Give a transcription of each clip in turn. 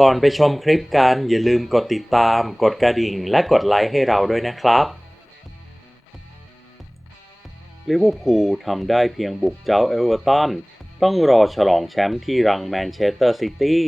ก่อนไปชมคลิปกันอย่าลืมกดติดตาม กดกระดิ่ง และกดไลค์ให้เราด้วยนะครับลิเวอร์พูลทำได้เพียงบุกเจ้าเอเวอร์ตัน ต้องรอฉลองแชมป์ที่รังแมนเชสเตอร์ซิตี้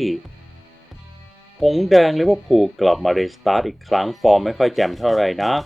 หงแดงลิเวอร์พูลกลับมารีสตาร์ทอีกครั้งฟอร์มไม่ค่อยแจ่มเท่าไหร่นัก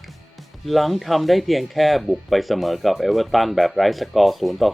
หลังทำได้เพียงแค่บุกไปเสมอกับเอเวอร์ตันแบบไร้สกอร์0ต่อ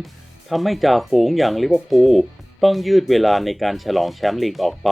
0ทำให้จ่าฝูงอย่างลิเวอร์พูล ต้องยืดเวลาในการฉลองแชมป์ลีกออกไป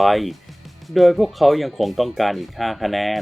โดยพวกเขายังคงต้องการอีก 5 คะแนน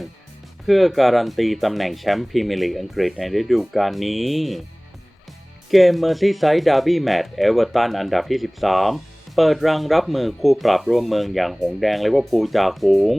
เพื่อการันตีตำแหน่งแชมป์พรีเมียร์ลีกอังกฤษในฤดูกาลนี้ เกมเมอร์ซีไซด์ดาร์บี้แมตช์เอเวอร์ตันอันดับที่ 13 เปิดรังรับมือคู่ปรับร่วมเมืองอย่างหงแดงเลเวอร์พูลจากฝูง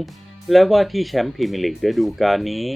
และว่าที่แชมป์พรีเมียร์ลีกฤดูกาลนี้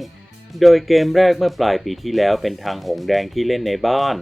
โดยเกมแรกเมื่อปลายปีที่แล้วเป็นทางหงแดงที่เล่นในบ้าน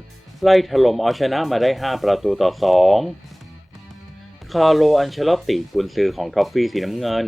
ไล่ถล่มเอาชนะมาได้ 5 ประตูต่อ 2 คาร์โลอันเชลอตติกุนซือของท็อฟฟี่สีน้ำเงิน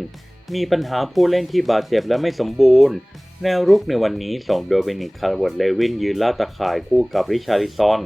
มีปัญหาผู้เล่นที่บาดเจ็บและไม่สมบูรณ์ แนวรุกในวันนี้ส่งโดมินิกคาร์วอร์ดเลวินยืนล่าตะข่ายคู่กับริชาริซอน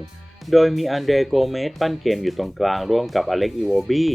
โดยมีอันเดรโกเมสปั้นเกมอยู่ตรงกลางร่วมกับอเล็กอีโวบี้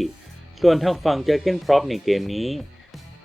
ส่วนทางฝั่งเจอเกนพร็อพในเกมนี้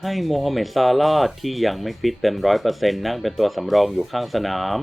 ให้โมฮัมเหม็ดซาลาที่ยังไม่ฟิตเต็มร้อยเปอร์เซ็นต์นั่งเป็นตัวสำรองอยู่ข้างสนาม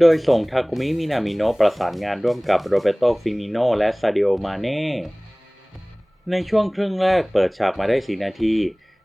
โดยส่งทาคุมิมินามิโนประสานงานร่วมกับโรเบโตฟิมิโนและซาดิโอมาเน่ ในช่วงครึ่งแรกเปิดฉากมาได้ 4 นาที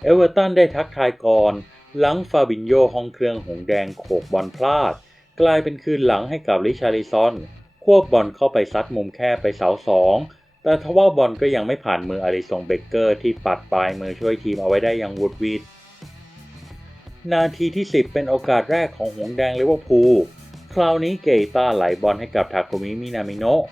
เอเวอร์ตันได้ทักทายก่อนหลังฟาบินโยห้องเครื่องหงแดงโขกบอลพลาด กลายเป็นคืนหลังให้กับริชาริซอน ควบบอลเข้าไปซัดมุมแคบไปเสาสองแต่ทว่าบอลก็ยังไม่ผ่านมืออาริซงเบเกอร์ที่ปัดปลายมือช่วยทีมเอาไว้ได้อย่างวุดวิดนาทีที่ 10 เป็นโอกาสแรกของหงแดงลิเวอร์พูลคราวนี้เกต้าไหลบอลให้กับทาคุมิมินามิโนะ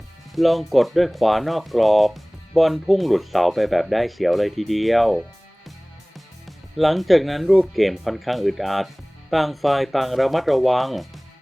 ลองกดด้วยขวานอกกรอบ บอลพุ่งหลุดเสาไปแบบได้เสียวเลยทีเดียว หลังจากนั้นรูปเกมค่อนข้างอึดอัด ต่างฝ่ายต่างระมัดระวัง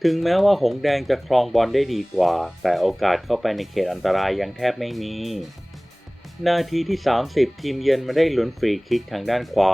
ถึงแม้ว่าหงแดงจะครองบอลได้ดีกว่า แต่โอกาสเข้าไปในเขตอันตรายยังแทบไม่มี นาทีที่ 30 ทีมเยือนมาได้ลุ้นฟรีคิกทางด้านขวา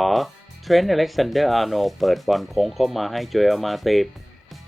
เทรนต์อเล็กซานเดอร์อาร์โนเปิดบอลโค้งเข้ามาให้โจเอลมาเตป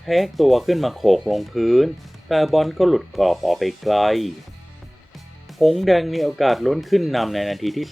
แทกตัวขึ้นมาโขกลงพื้น แต่บอลก็หลุดกรอบออกไปไกล หงแดงมีโอกาสลุ้นขึ้นนำในนาทีที่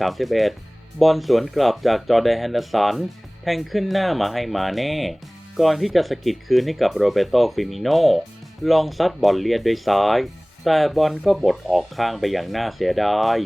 31 บอลสวนกลับจากจอร์แดนแฮนเดอร์สัน แทงขึ้นหน้ามาให้มาแน่ ก่อนที่จะสกิดคืนให้กับโรเบโตฟิมิโน ลองซัดบอลเลียดด้วยซ้าย แต่บอลก็บดออกข้างไปอย่างน่าเสียดาย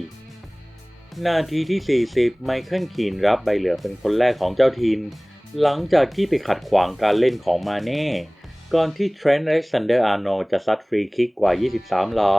นาทีที่ 40 ไมเคิลคีนรับใบเหลืองเป็นคนแรกของเจ้าทินหลังจากที่ไปขัดขวางการเล่นของมาเน่ ก่อนที่เทรนต์เล็กซานเดอร์อาร์โนจะซัดฟรีคิกกว่า 23 หลา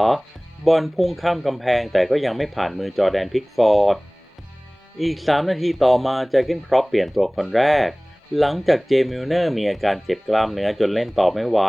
บอลพุ่งข้ามกำแพงแต่ก็ยังไม่ผ่านมือจอแดนพิกฟอร์ด อีก 3 นาทีต่อมาแจ็คเกนครอปเปลี่ยนตัวคนแรก หลังจากเจมิลเนอร์มีอาการเจ็บกล้ามเนื้อจนเล่นต่อไม่ไหว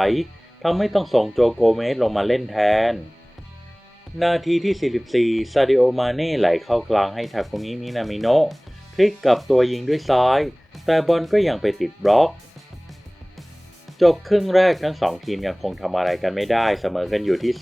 ทำให้ต้องส่งโจโกเมสลงมาเล่นแทน นาทีที่ 44 ซาดิโอมาเน่ไหลเข้ากลางให้ทาคุมิมินามิโนะพลิกกลับตัวยิงด้วยซ้าย แต่บอลก็ยังไปติดบล็อก จบครึ่งแรกทั้งสองทีมยังคงทำอะไรกันไม่ได้เสมอกันอยู่ที่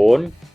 0-0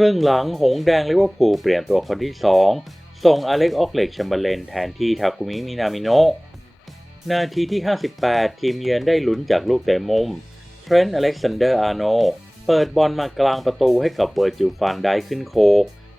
ครึ่งหลังหงแดงลิเวอร์พูลเปลี่ยนตัวคนที่ 2 ส่งอเล็กออกเล็กแชมเบอร์เลนแทนที่ทาคุมิมินามิโนะนาทีที่ 58 ทีมเยือนได้ลุ้นจากลูกเตะมุมเทรนต์อเล็กซานเดอร์อาร์โนเปิดบอลมากลางประตูให้กับเวอร์จิลฟันได้ขึ้นโค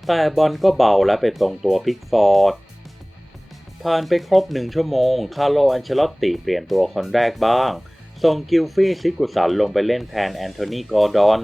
แต่บอลก็เบาและไปตรงตัวพิกฟอร์ดผ่านไปครบหนึ่งชั่วโมง คาร์โลอันเชลอตติเปลี่ยนตัวคนแรกบ้าง ส่งกิลฟี่ซิกุสันลงไปเล่นแทนแอนโทนีกอร์ดอน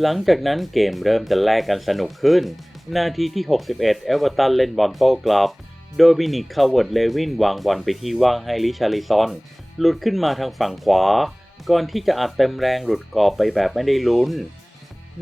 หลังจากนั้นเกมเริ่มจะแลกกันสนุกขึ้น นาทีที่ 61 เอเวอร์ตันเล่นบอลโต้กลับ โดมินิกคาร์เวิร์ดเลวินวางบอลไปที่ว่างให้ลิชาริซอน หลุดขึ้นมาทางฝั่งขวา ก่อนที่จะอัดเต็มแรงหลุดกรอบไปแบบไม่ได้ลุ้น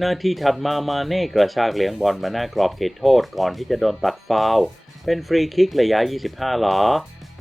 นาทีถัดมามาเน่กระชากเลี้ยงบอลมาหน้ากรอบเขตโทษก่อนที่จะโดนตัดฟาวเป็นฟรีคิกระยะ 25 หลา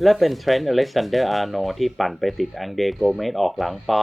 และเป็นเทรนต์อเล็กซานเดอร์อาร์โนที่ปั่นไปติดอังเดโกเมสออกหลังไป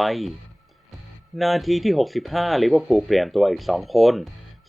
นาทีที่ 65ลิเวอร์พูลเปลี่ยนตัวอีก 2 คน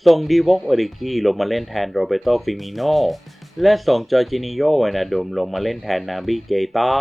ส่งดีวอกอริกีลงมาเล่นแทนโรเบโตฟิมิโนและส่งจอร์จินิโยเวนาดุมลงมาเล่นแทนนาบิเกตา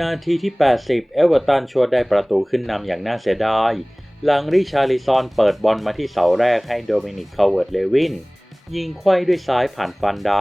นาทีที่ 80 เอเวอร์ตันชวดได้ประตูขึ้นนำอย่างน่าเสียดาย หลังริชาริซอนเปิดบอลมาที่เสาแรกให้โดมินิกคาร์เวิร์ดเลวิน ยิงไขว้ด้วยซ้ายผ่านฟันได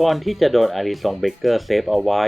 ก่อนที่จะโดนอาริซงเบเกอร์เซฟเอาไว้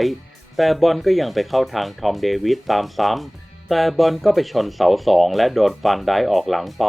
แต่บอลก็ยังไปเข้าทางทอมเดวิสตามซ้ำ แต่บอลก็ไปชนเสาสองและโดนฟันไดออกหลังไป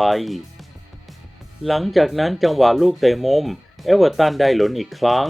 หลังจากนั้นจังหวะลูกเตะมุม เอเวอร์ตันได้หลุนอีกครั้ง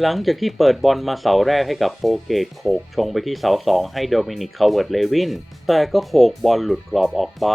หลังจากที่เปิดบอลมาเสาแรกให้กับโฮเกตโขกชงไปที่เสาสองให้โดมินิกคาเวิร์ดเลวิน แต่ก็โขกบอลหลุดกรอบออกไป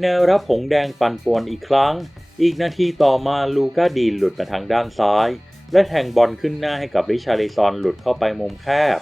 แนวรับหงแดงปั่นป่วนอีกครั้ง อีกนาทีต่อมาลูก้าดีนหลุดมาทางด้านซ้าย และแทงบอลขึ้นหน้าให้กับริชาริซอนหลุดเข้าไปมุมแคบ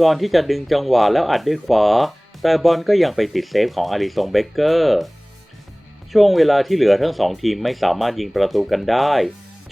ก่อนที่จะดึงจังหวะแล้วอัดด้วยขวา แต่บอลก็ยังไปติดเซฟของอาริซงเบเกอร์ ช่วงเวลาที่เหลือทั้งสองทีมไม่สามารถยิงประตูกันได้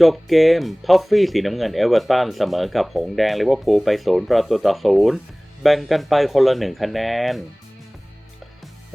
จบเกมท็อฟฟี่สีน้ำเงินเอเวอร์ตันเสมอกับหงแดงลิเวอร์พูลไปศูนย์ประตูต่อศูนย์แบ่งกันไปคนละหนึ่งคะแนน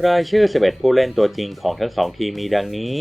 รายชื่อ 11 ผู้เล่นตัวจริงของทั้งสองทีมมีดังนี้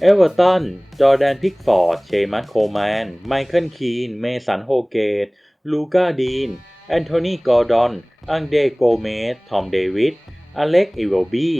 เอเวอร์ตัน จอแดนพิกฟอร์ด เชมัสโคแมน ไมเคิลคีน เมสันโฮเกต ลูกาดีน แอนโทนี กอร์ดอน อังเดโกเมส ทอม เดวิด อเล็กอีเวลบี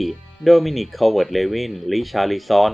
โดมินิก คาวเวิร์ด เลวิน ลิชาริซอน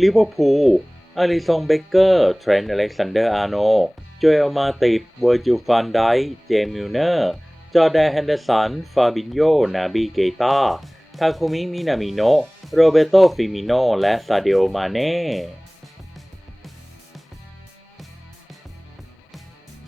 ลิเวอร์พูลอาริซง เบเกอร์ เทรนต์ อเล็กซานเดอร์ อาร์โน โจเอล มาติบเวอร์จิลฟันไดเจมิลเนอร์ จอร์แดน แฮนเดอร์สัน ฟาบินโย นาบี เกตาทาคุมิ มินามิโน โรเบโต ฟิมิโน และซาเดโอ มาเน่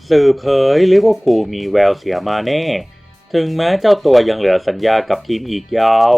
สื่อเผยลิเวอร์พูลมีแววเสียมาเน่ ถึงแม้เจ้าตัวยังเหลือสัญญากับทีมอีกยาว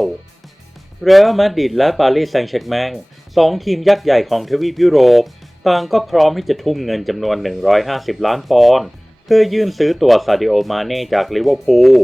เรอัลมาดริดและปารีสแซงต์แชร์แมงสองทีมยักษ์ใหญ่ของทวีปยุโรป ต่างก็พร้อมที่จะทุ่มเงินจำนวน 150 ล้านปอนด์เพื่อยื่นซื้อตัวซาดิโอมาเน่จากลิเวอร์พูล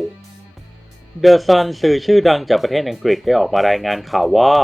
เดอะซันสื่อชื่อดังจากประเทศอังกฤษได้ออกมารายงานข่าวว่า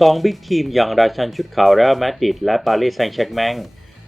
สองบิ๊กทีมอย่างราชันชุดขาวเรอัลมาดริดและปารีสแซงต์แชร์แมง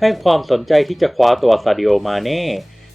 ให้ความสนใจที่จะคว้าตัวซาดิโอมาเน่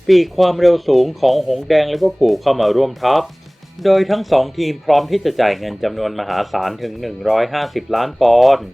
ปีกความเร็วสูงของหงแดงลิเวอร์พูลเข้ามาร่วมทัพ โดยทั้งสองทีมพร้อมที่จะจ่ายเงินจำนวนมหาศาลถึง 150 ล้านปอนด์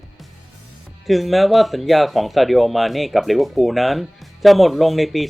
ถึงแม้ว่าสัญญาของซาดิโอมาเน่กับลิเวอร์พูลนั้น จะหมดลงในปี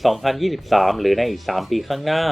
2023 หรือในอีก 3 ปีข้างหน้า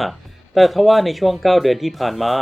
แต่ทว่าในช่วง 9 เดือนที่ผ่านมา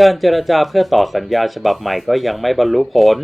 การเจรจาเพื่อต่อสัญญาฉบับใหม่ก็ยังไม่บรรลุผล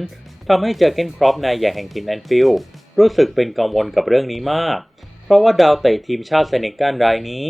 ทำให้เจอเกนครอปนายใหญ่แห่งทีมแอนฟิลด์ รู้สึกเป็นกังวลกับเรื่องนี้มาก เพราะว่าดาวเตะทีมชาติเซเนกัลรายนี้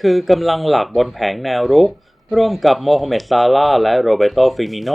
คือกำลังหลักบนแผงแนวรุก ร่วมกับโมฮัมเหม็ดซาลาและโรเบโตฟิมิโน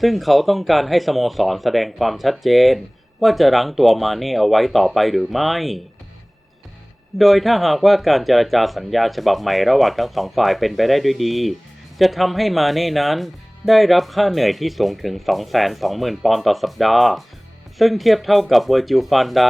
ซึ่งเขาต้องการให้สโมสรแสดงความชัดเจน ว่าจะรั้งตัวมาเน่เอาไว้ต่อไปหรือไม่ โดยถ้าหากว่าการเจรจาสัญญาฉบับใหม่ระหว่างทั้งสองฝ่ายเป็นไปได้ด้วยดี จะทำให้มาเน่นั้นได้รับค่าเหนื่อยที่สูงถึง 220,000 ปอนด์ต่อสัปดาห์ ซึ่งเทียบเท่ากับเวอร์จิลฟันได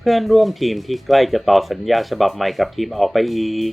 เพื่อนร่วมทีมที่ใกล้จะต่อสัญญาฉบับใหม่กับทีมออกไปอีก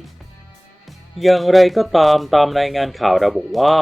อย่างไรก็ตามตามรายงานข่าวระบุว่า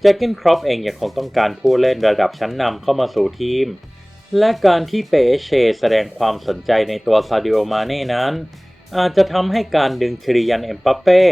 แจ็คเกนครอปเองยังคงต้องการผู้เล่นระดับชั้นนำเข้ามาสู่ทีม และการที่เปเชแสดงความสนใจในตัวซาดิโอมาเน่นั้น อาจจะทำให้การดึงคริยันเอ็มปัปเป้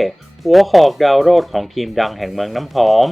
หัวหอกดาวโรดของทีมดังแห่งเมืองน้ำหอม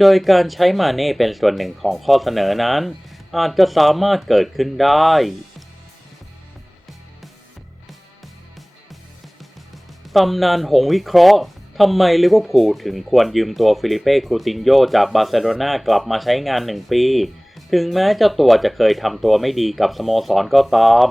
โดยการใช้มาเน่เป็นส่วนหนึ่งของข้อเสนอนั้น อาจจะสามารถเกิดขึ้นได้ ตำนานหงวิเคราะห์ทำไมลิเวอร์พูลถึงควรยืมตัวฟิลิเป้คูตินโยจากบาร์เซโลนากลับมาใช้งานหนึ่งปี ถึงแม้เจ้าตัวจะเคยทำตัวไม่ดีกับสโมสรก็ตาม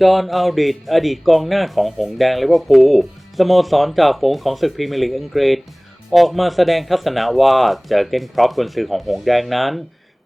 จอห์นอัลดิดอดีตกองหน้าของหงแดงลิเวอร์พูลสโมสรจากฝูงของศึกพรีเมียร์ลีกอังกฤษ ออกมาแสดงทัศนะว่าเจอเกนครอปกุนซือของหงแดงนั้น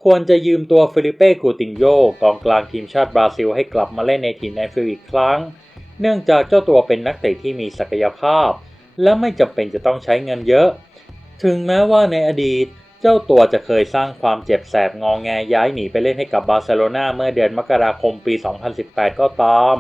ควรจะยืมตัวฟิลิเป้คูตินโยกองกลางทีมชาติบราซิลให้กลับมาเล่นในทีมแอนฟิลอีกครั้ง เนื่องจากเจ้าตัวเป็นนักเตะที่มีศักยภาพ และไม่จำเป็นจะต้องใช้เงินเยอะ ถึงแม้ว่าในอดีตเจ้าตัวจะเคยสร้างความเจ็บแสบงองแงย้ายหนีไปเล่นให้กับบาร์เซโลนาเมื่อเดือนมกราคมปี 2018 ก็ตาม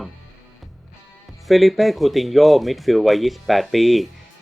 ฟิลิเป้คูตินโยมิดฟิลด์วัย 28 ปี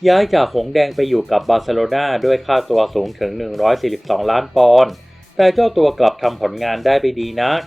ย้ายจากหงแดงไปอยู่กับบาร์เซโลนาด้วยค่าตัวสูงถึง 142 ล้านปอนด์ แต่เจ้าตัวกลับทำผลงานได้ไปดีนัก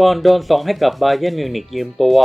ก่อนโดนส่งให้กับบาเยร์นมิวนิกยืมตัว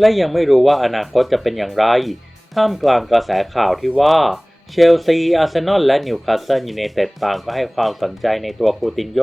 และยังไม่รู้ว่าอนาคตจะเป็นอย่างไร ท่ามกลางกระแสข่าวที่ว่าเชลซี อาร์เซนอล และนิวคาสเซิลยูไนเต็ดต่างก็ให้ความสนใจในตัวคูตินโย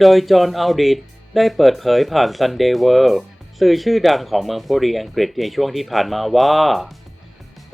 โดยจอห์นอัลดิดได้เปิดเผยผ่าน Sunday World สื่อชื่อดังของเมืองพูรีอังกฤษในช่วงที่ผ่านมาว่า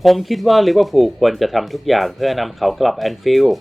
ผมคิดว่าลิเวอร์พูลควรจะทำทุกอย่างเพื่อนำเขากลับแอนฟิลด์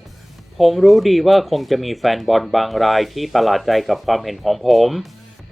ผมรู้ดีว่าคงจะมีแฟนบอลบางรายที่ประหลาดใจกับความเห็นของผม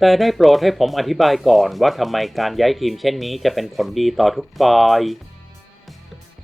แต่ได้โปรดให้ผมอธิบายก่อนว่าทำไมการย้ายทีมเช่นนี้จะเป็นผลดีต่อทุกฝ่าย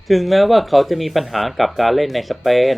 ถึงแม้ว่าเขาจะมีปัญหากับการเล่นในสเปน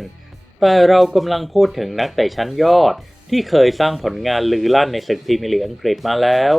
แต่เรากำลังพูดถึงนักเตะชั้นยอด ที่เคยสร้างผลงานลือลั่นในศึกพรีเมียร์ลีกอังกฤษมาแล้ว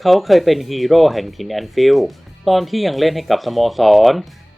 เขาเคยเป็นฮีโร่แห่งถิ่นแอนฟิลด์ตอนที่ยังเล่นให้กับสโมสร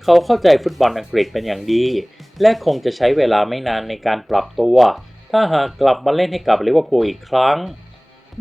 เขาเข้าใจฟุตบอลอังกฤษเป็นอย่างดี และคงจะใช้เวลาไม่นานในการปรับตัว ถ้าหากกลับมาเล่นให้กับลิเวอร์พูลอีกครั้ง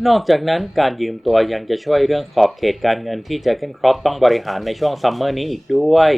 นอกจากนั้นการยืมตัวยังจะช่วยเรื่องขอบเขตการเงินที่เจอร์เกนครอปต้องบริหารในช่วงซัมเมอร์นี้อีกด้วย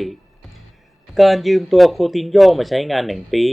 การยืมตัวคูตินโยมาใช้งานหนึ่งปี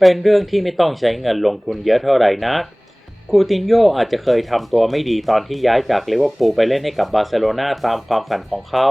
เป็นเรื่องที่ไม่ต้องใช้เงินลงทุนเยอะเท่าไหร่นักคูตินโยอาจจะเคยทำตัวไม่ดีตอนที่ย้ายจากลิเวอร์พูลไปเล่นให้กับบาร์เซโลนาตามความฝันของเขา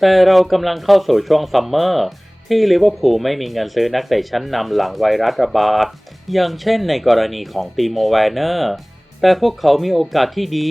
แต่เรากำลังเข้าสู่ช่วงซัมเมอร์ที่ลิเวอร์พูลไม่มีเงินซื้อนักเตะชั้นนำหลังไวรัสระบาด อย่างเช่นในกรณีของตีโมแวนเนอร์ แต่พวกเขามีโอกาสที่ดี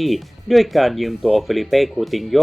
ด้วยการยืมตัวฟิลิเป้คูตินโย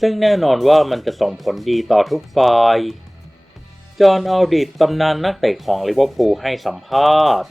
ซึ่งแน่นอนว่ามันจะส่งผลดีต่อทุกฝ่าย จอห์นอัลดิตตำนานนักเตะของลิเวอร์พูลให้สัมภาษณ์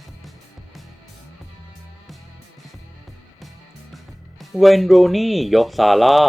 เวนรูนี่ยกซาร่า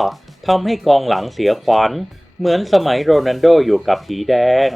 ทำให้กองหลังเสียขวัญ เหมือนสมัยโรนัลโดอยู่กับผีแดง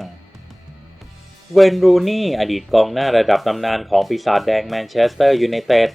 เวนรูนี่อดีตกองหน้าระดับตำนานของปีศาจแดงแมนเชสเตอร์ยูไนเต็ด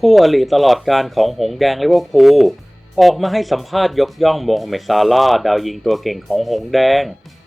คู่อริตลอดการของหงแดงลิเวอร์พูลออกมาให้สัมภาษณ์ยกย่องโมฮัมเหม็ดซาลาดาวยิงตัวเก่งของหงแดง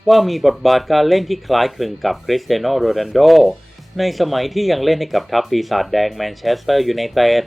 ว่ามีบทบาทการเล่นที่คล้ายคลึงกับคริสเตียโนโรนัลโดในสมัยที่ยังเล่นให้กับทัพปีศาจแดงแมนเชสเตอร์ยูไนเต็ด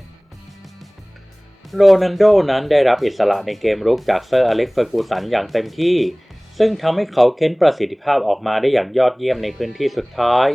โรนัลโดนั้นได้รับอิสระในเกมรุกจากเซอร์อเล็กซ์เฟอร์กูสันอย่างเต็มที่ ซึ่งทำให้เขาเค้นประสิทธิภาพออกมาได้อย่างยอดเยี่ยมในพื้นที่สุดท้าย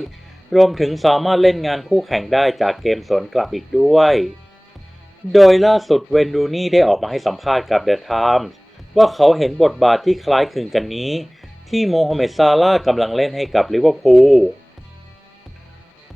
รวมถึงสามารถเล่นงานคู่แข่งได้จากเกมสวนกลับอีกด้วย โดยล่าสุดเวนรูนี่ได้ออกมาให้สัมภาษณ์กับเดอะไทมส์ว่าเขาเห็นบทบาทที่คล้ายคลึงกันนี้ ที่โมฮัมเหม็ดซาลากำลังเล่นให้กับลิเวอร์พูล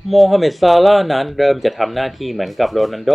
โมฮัมเหม็ดซาลาห์นั้นเริ่มจะทำหน้าที่เหมือนกับโรนัลโด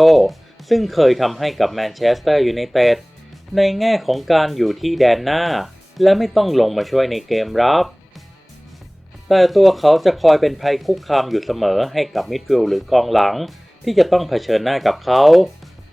ซึ่งเคยทำให้กับแมนเชสเตอร์ยูไนเต็ดในแง่ของการอยู่ที่แดนหน้า และไม่ต้องลงมาช่วยในเกมรับ แต่ตัวเขาจะคอยเป็นภัยคุกคามอยู่เสมอให้กับมิดฟิลด์หรือกองหลัง ที่จะต้องเผชิญหน้ากับเขา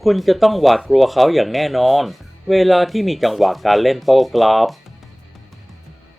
คุณจะต้องหวาดกลัวเขาอย่างแน่นอน เวลาที่มีจังหวะการเล่นโต้กลับ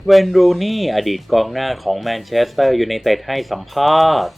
เวนรูนี่อดีตกองหน้าของแมนเชสเตอร์ยูไนเต็ดให้สัมภาษณ์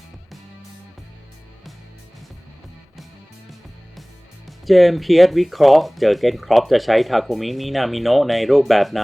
เจมเพียรวิเคราะห์ เจอเกนครอปจะใช้ทาคุมิมินามิโนะในรูปแบบไหน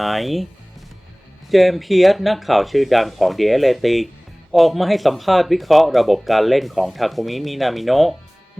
เจมเพียรนักข่าวชื่อดังของเดียเลติกออกมาให้สัมภาษณ์วิเคราะห์ระบบการเล่นของทาคุมิมินามิโนะ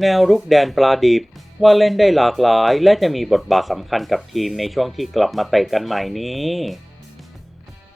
แนวรุกแดนปลาดิบว่าเล่นได้หลากหลาย และจะมีบทบาทสำคัญกับทีมในช่วงที่กลับมาเตะกันใหม่นี้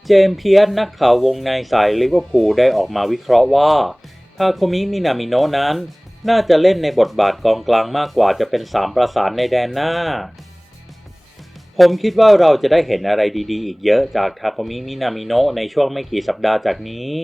เจมเพียรนักข่าววงในสายลิเวอร์พูลได้ออกมาวิเคราะห์ว่าทาคุมิมินามิโนะนั้น น่าจะเล่นในบทบาทกองกลางมากกว่าจะเป็นสามประสานในแดนหน้า ผมคิดว่าเราจะได้เห็นอะไรดีๆ อีกเยอะจากทาคุมิมินามิโนะในช่วงไม่กี่สัปดาห์จากนี้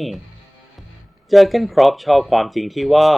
เจอเกนครอปชอบความจริงที่ว่า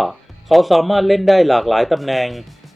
เขาสามารถเล่นได้หลากหลายตำแหน่ง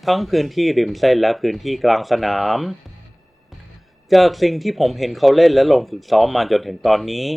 ทั้งพื้นที่ริมเส้นและพื้นที่กลางสนาม จากสิ่งที่ผมเห็นเขาเล่นและลงฝึกซ้อมมาจนถึงตอนนี้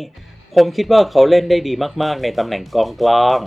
ผมคิดว่าเขาเล่นได้ดีมากๆ ในตำแหน่งกองกลาง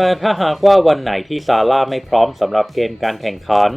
แต่ถ้าหากว่าวันไหนที่ซาร่าไม่พร้อมสำหรับเกมการแข่งขัน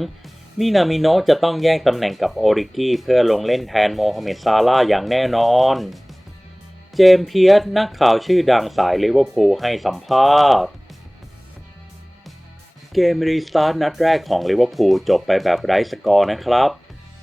มินามิโนะจะต้องแย่งตำแหน่งกับโอริกี้เพื่อลงเล่นแทนโมฮัมเหม็ดซาร่าอย่างแน่นอน เจมเพียร์นักข่าวชื่อดังสายลิเวอร์พูลให้สัมภาษณ์เกมรีสตาร์ทนัดแรกของลิเวอร์พูลจบไปแบบไร้สกอร์นะครับ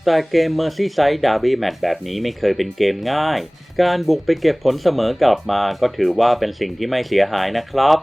แต่เกมเมอร์ซี่ไซด์ดาร์บี้แมตช์แบบนี้ไม่เคยเป็นเกมง่าย การบุกไปเก็บผลเสมอกลับมาก็ถือว่าเป็นสิ่งที่ไม่เสียหายนะครับ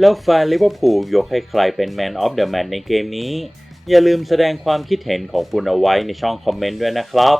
แล้วแฟนลิเวอร์พูลยกให้ใครเป็นแมนออฟเดอะแมตช์ในเกมนี้ อย่าลืมแสดงความคิดเห็นของคุณเอาไว้ในช่องคอมเมนต์ด้วยนะครับ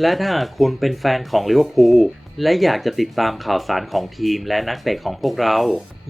และถ้าหากคุณเป็นแฟนของลิเวอร์พูลและอยากจะติดตามข่าวสารของทีมและนักเตะของพวกเรา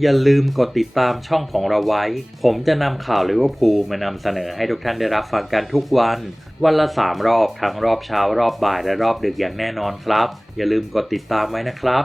อย่าลืมกดติดตามช่องของเราไว้ ผมจะนำข่าวลิเวอร์พูลมานำเสนอให้ทุกท่านได้รับฟังกันทุกวัน วันละ 3 รอบทั้งรอบเช้ารอบบ่ายและรอบดึกอย่างแน่นอนครับ อย่าลืมกดติดตามไว้นะครับ